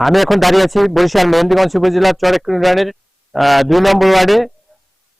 আমি এখন দাঁড়িয়ে আছি বরিশাল মেহেন্দিগঞ্জ উপজেলার চরেক ইউনিয়নের দুই নম্বর ওয়ার্ডে।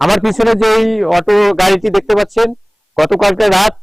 আমার পিছনে যে অটো গাড়িটি দেখতে পাচ্ছেন, গতকালকে রাত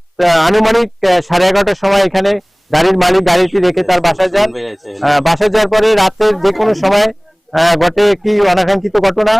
আনুমানিক সাড়ে এগারোটার সময় এখানে গাড়ির মালিক গাড়িটি রেখে তার বাসায় যান। বাসায় যাওয়ার পরে রাতের যে কোনো সময় ঘটে একটি অনাকাঙ্ক্ষিত ঘটনা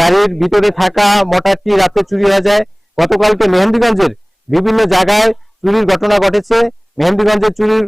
গাড়ির ভিতরে থাকা মোটরটি রাতে চুরি হয়ে যায়। গতকালকে মেহেন্দিগঞ্জের বিভিন্ন জায়গায় চুরির ঘটনা ঘটেছে। মেহেন্দিগঞ্জের চুরির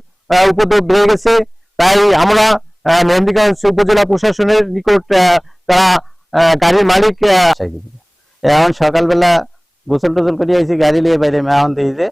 উপদ্রব বেড়ে গেছে। তাই আমরা মেহেন্দিগঞ্জ উপজেলা প্রশাসনের নিকট তারা গাড়ির মালিক এখন সকালবেলা গোসল টোসল করে আইছি গাড়ি নিয়ে বাইরে এখন দেখি যে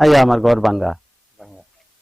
আই আমার ঘর ভাঙ্গা।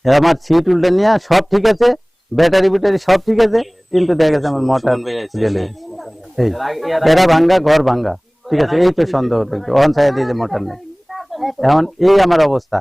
আমার সিট উল্টে নিয়ে সব ঠিক আছে ব্যাটারি ব্যাটারি সব ঠিক আছে কিন্তু দেখা গেছে আমার মোটর গেলে। এই বেড়া ভাঙ্গা ঘর ভাঙ্গা ঠিক আছে এই তো সন্দেহ অন সাইড দিয়ে মোটর নেই। এখন এই আমার অবস্থা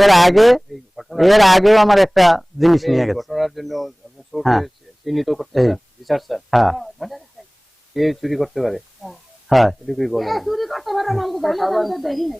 এর আগে এর আগেও আমার একটা জিনিস নিয়ে গেছে। হ্যাঁ। চিহ্নিত করতে এই। স্যার। হ্যাঁ। কে চুরি করতে পারে? হ্যাঁ। এটুকুই বলেন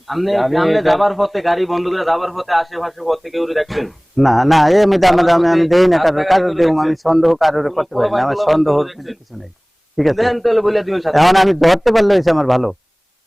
আপনি আমি যাবার পথে গাড়ি বন্ধ করে যাবার পথে আশেপাশে পথে কেউ দেখছেন না না আমি আমি আমি আমি দেই না কারোর কারোর দেব আমি সন্দেহ কারোর করতে পারি না আমার সন্দেহ কিছু নেই। ঠিক আছে। দেন তাহলে বলে দিবেন এখন আমি ধরতে পারলে হয়েছে আমার ভালো।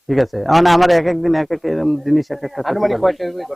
ঠিক আছে? এখন আমার এক এক দিন এক এক জিনিস এক একটা?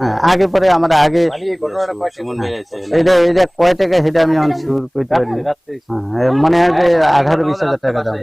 হ্যাঁ আগে পরে আমার আগে মানে ঘটনাটা কয়টা এটা এটা কয় টাকা সেটা আমি এখন শুরু করতে পারি হ্যাঁ এ মনে হয় যে আঠারো বিশ হাজার টাকা দাম।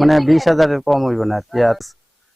মানে বিশ হাজারের কম হইব না কি আর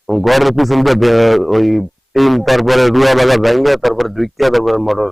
ঘরের পিছন দিয়ে ওই টিন তারপরে রুয়া লাগা ভেঙ্গে তারপরে ঢুকিয়া তারপরে মোটর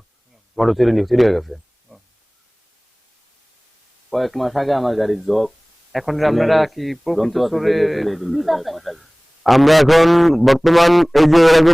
মোটর চুরি নিয়ে চুরি হয়ে গেছে। কয়েক মাস আগে আমার গাড়ির জগ এখন আপনারা কি প্রকৃত চোরে আমরা এখন বর্তমান এই যে এর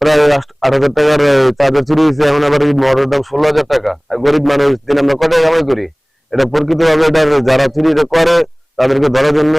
প্রায় আট হাজার টাকার চার্জার চুরি হয়েছে এখন আবার এই মোটর দাম ষোলো হাজার টাকা। আর গরিব মানুষ দিন আমরা কত কামাই করি? এটা প্রকৃত ভাবে এটার যারা চুরি এটা করে তাদেরকে ধরার জন্য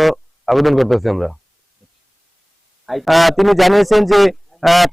আবেদন করতেছি আমরা। তিনি জানিয়েছেন যে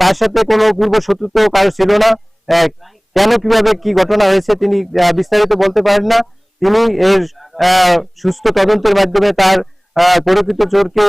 তার সাথে কোনো পূর্ব শত্রুতা কারও ছিল না। কেন কীভাবে কি ঘটনা হয়েছে তিনি বিস্তারিত বলতে পারেন না। তিনি এর সুস্থ তদন্তের মাধ্যমে তার আহ, পরিচিত চোরকে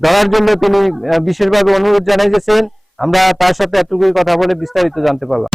ধরার জন্য তিনি বিশেষভাবে অনুরোধ জানিয়েছেন আমরা তার সাথে এতটুকুই কথা বলে বিস্তারিত জানতে পারলাম।